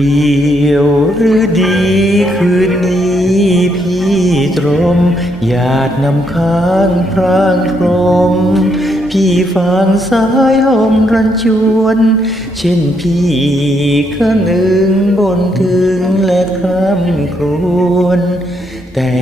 ดียวหรือดีคืนนี้พี่ตรม หยาดนำค้างพรางพรม พี่ฟังสายลมรันจวน เช่นพี่ก็นึงบนถึงและคร่ำครวญแต่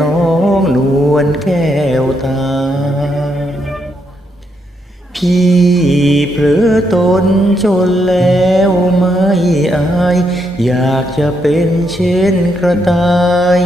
น้องนวลแก้วตา พี่เผลอตนจนแล้วไม่อาย อยากจะเป็นเช่นกระต่าย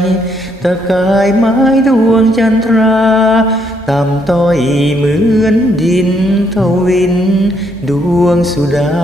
ตะกายไม้ดวงจันทรา ต่ำต้อยเหมือนดินทวิน ดวงสุดา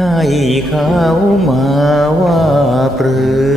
ให้เขามาว่าเปรย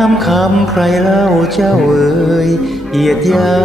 น้ำคำใครเล่าเจ้าเอ่ยเหยียดยา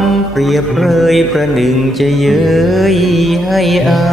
มเปรียบเลยประหนึ่งจะเย้ยให้อา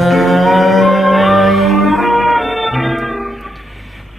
ย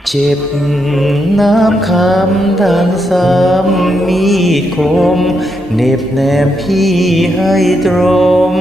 เจ็บน้ำคำดันซ้ำมีดคมเน็บแนมพี่ให้ตรม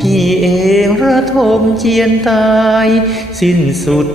พี่เอง ระทมเจียนตาย สิ้นสุด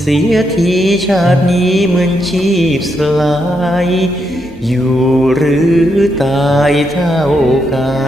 เสียทีชาตินี้เหมือนชีพสลาย อยู่หรือตายเท่ากัน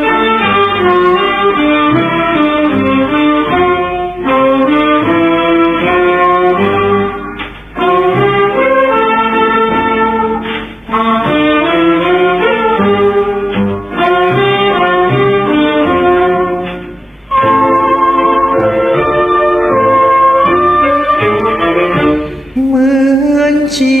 ชี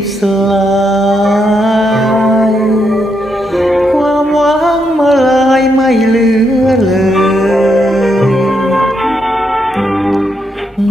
พสลายความหวังมาลายไม่เหลือเลย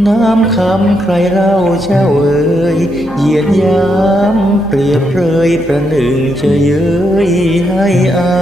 น้ำคำใครเล่าเจ้าเอ่ยเหยียดยามเปรียบเลยประหนึ่งจะเย้ยให้อา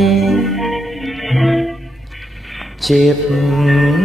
ย เจ็บ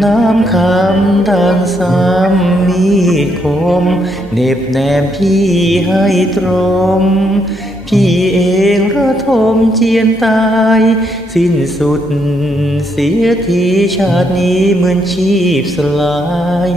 น้ำคำดังซ้ำมีคมเน็บแนมพี่ให้ตรม พี่เองระทมเจียนตาย สิ้นสุดเสียทีชาตินี้เหมือนชีพสลาย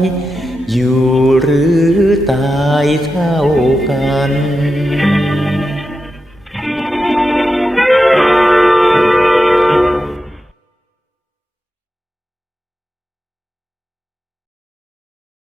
อยู่หรือตายเท่ากัน